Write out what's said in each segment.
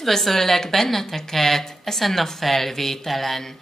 Üdvözöllek benneteket ezen a felvételen.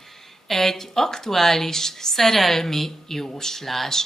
Egy aktuális szerelmi jóslás,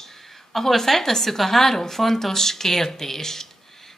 ahol feltesszük a három fontos kérdést.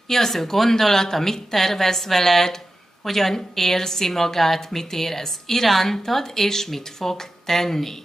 Mi az ő gondolata, mit tervez veled, hogyan érzi magát, mit érez irántad, és mit fog tenni.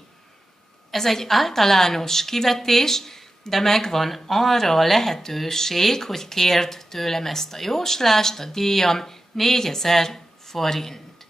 Ez egy általános kivetés, de megvan arra a lehetőség, hogy kért tőlem ezt a jóslást, a díjam 4000 forint.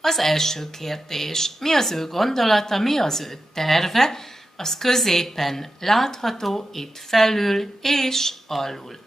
Az első kérdés, mi az ő gondolata, mi az ő terve, az középen látható itt felül és alul.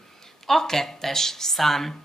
A kettes szám.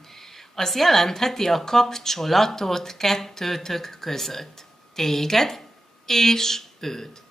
Az jelentheti a kapcsolatot kettőtök között. Téged és őt.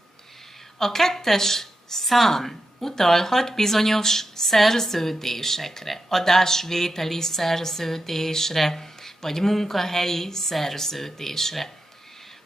A kettes szám utalhat bizonyos szerződésekre, adásvételi szerződésre, vagy munkahelyi szerződésre.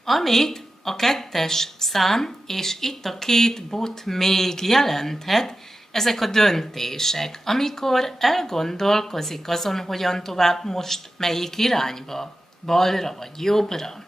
Amit a kettes szám, és itt a két bot még jelenthet, ezek a döntések, amikor elgondolkozik azon, hogyan tovább most melyik irányba, balra vagy jobbra.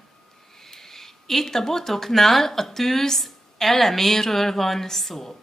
Itt a botoknál a tűz eleméről van szó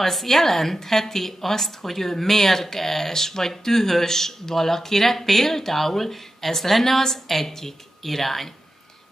az jelentheti azt, hogy ő mérges vagy dühös valakire, például ez lenne az egyik irány.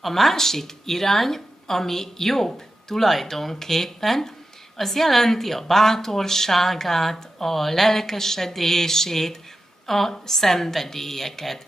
A másik irány, ami jobb tulajdonképpen, az jelenti a bátorságát, a lelkesedését, a szenvedélyeket.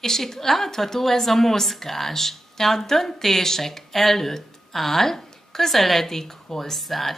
És itt látható ez a mozgás. Tehát döntések előtt áll, közeledik hozzád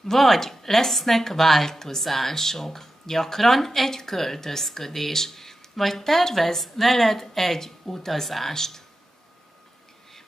vagy lesznek változások, gyakran egy költözködés, vagy tervez veled egy utazást.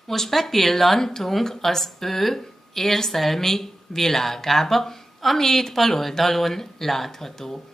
Most bepillantunk az ő érzelmi világába, ami itt bal látható.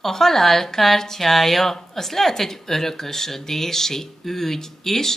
A halál kártyája az lehet egy örökösödési ügy is,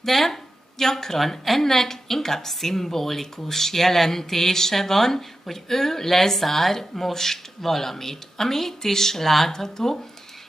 de Gyakran ennek inkább szimbolikus jelentése van, hogy ő lezár most valamit, ami itt is látható,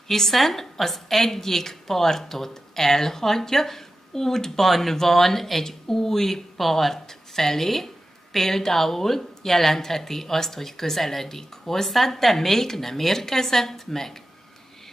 hiszen az egyik partot elhagyja, útban van egy új part felé, például jelentheti azt, hogy közeledik hozzá, de még nem érkezett meg.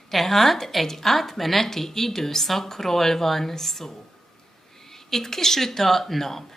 Tehát egy átmeneti időszakról van szó. Itt kisüt a nap.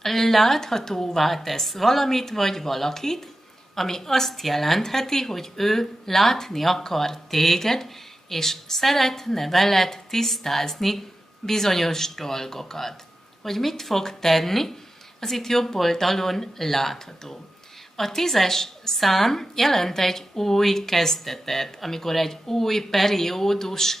Láthatóvá tesz valamit vagy valakit, ami azt jelentheti, hogy ő látni akar téged, és szeretne veled tisztázni bizonyos dolgokat. Hogy mit fog tenni, az itt jobb oldalon látható. A tízes szám jelent egy új kezdetet, amikor egy új periódus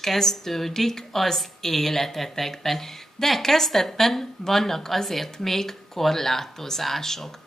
kezdődik az életetekben. De kezdetben vannak azért még korlátozások.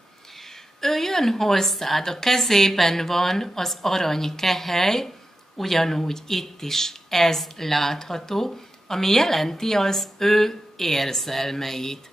Ő jön hozzád, a kezében van az arany kehely, ugyanúgy itt is ez látható, ami jelenti az ő érzelmeit.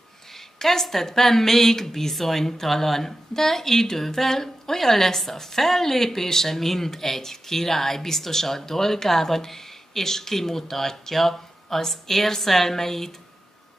Kezdetben még bizonytalan, de idővel olyan lesz a fellépése, mint egy király biztos a dolgában, és kimutatja az érzelmeit,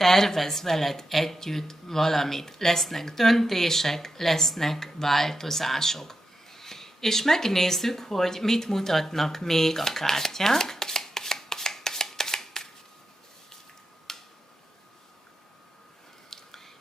tervez veled együtt valamit. Lesznek döntések, lesznek változások. És megnézzük, hogy mit mutatnak még a kártyák.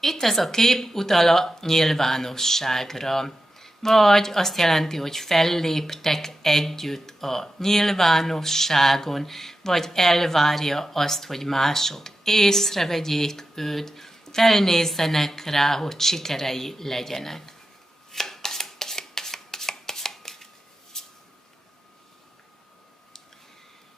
Itt ez a kép utal a nyilvánosságra, vagy azt jelenti, hogy felléptek együtt a nyilvánosságon, vagy elvárja azt, hogy mások észrevegyék őt, felnézzenek rá, hogy sikerei legyenek.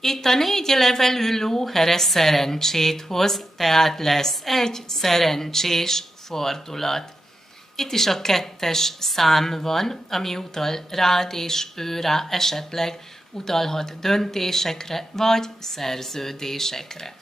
Itt a négy levelű lóhere szerencsét hoz, tehát lesz egy szerencsés fordulat. Itt is a kettes szám van, ami utal rád és ő esetleg utalhat döntésekre vagy szerződésekre.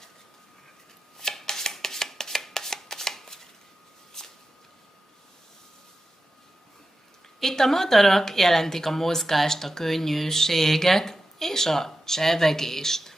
Itt a madarak jelentik a mozgást, a könnyűséget és a csevegést.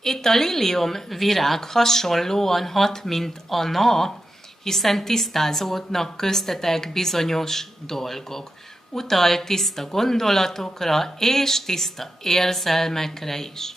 Itt a lilium virág hasonlóan hat, mint a na, hiszen tisztázódnak köztetek bizonyos dolgok. Utal tiszta gondolatokra és tiszta érzelmekre is.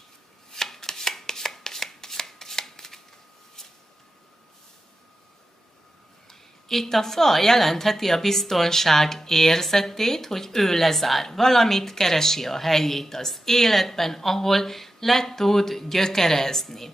Itt a fa jelentheti a biztonság érzetét, hogy ő lezár valamit, keresi a helyét az életben, ahol le tud gyökerezni.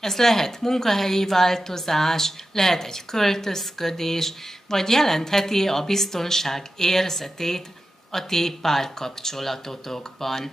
Ez lehet munkahelyi változás, lehet egy költözködés, vagy jelentheti a biztonság érzetét a ti párkapcsolatotokban.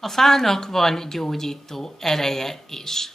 A fának van gyógyító ereje is.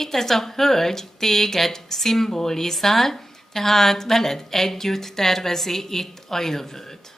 Itt ez a hölgy téged szimbolizál, tehát veled együtt tervezi itt a jövőt.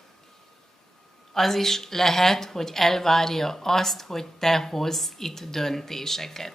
Az is lehet, hogy elvárja azt, hogy te hozz itt döntéseket.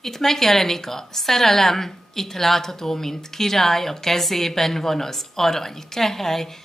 Itt megjelenik a szerelem, itt látható, mint király, a kezében van az arany kehely,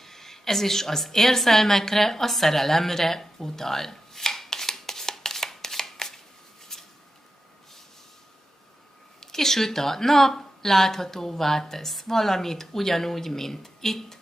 ez is az érzelmekre, a szerelemre utal. Kisüt a nap, láthatóvá tesz valamit, ugyanúgy, mint itt,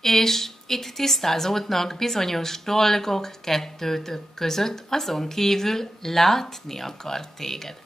és itt tisztázódnak bizonyos dolgok kettőtök között, azon kívül látni akar téged.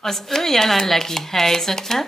Az ő jelenlegi helyzete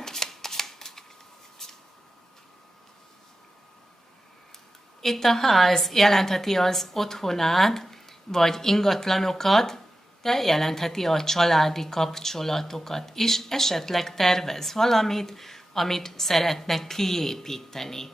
Itt a ház jelentheti az otthonát, vagy ingatlanokat, de jelentheti a családi kapcsolatokat is, esetleg tervez valamit, amit szeretne kiépíteni.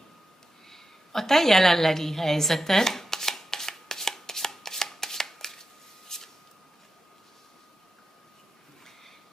A te jelenlegi helyzeted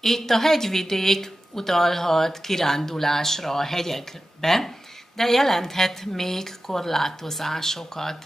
Itt a hegyvidék utalhat kirándulásra a hegyekbe, de jelenthet még korlátozásokat,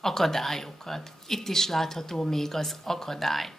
akadályokat. Itt is látható még az akadály.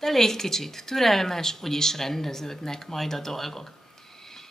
De légy kicsit türelmes, úgyis rendeződnek majd a dolgok.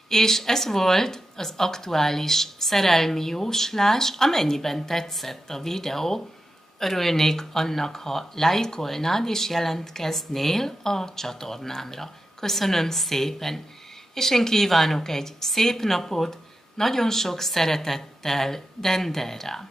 És ez volt az aktuális szerelmi jóslás, amennyiben tetszett a videó, örülnék annak, ha lájkolnád és jelentkeznél a csatornámra. Köszönöm szépen, és én kívánok egy szép napot, nagyon sok szeretettel, Dendera.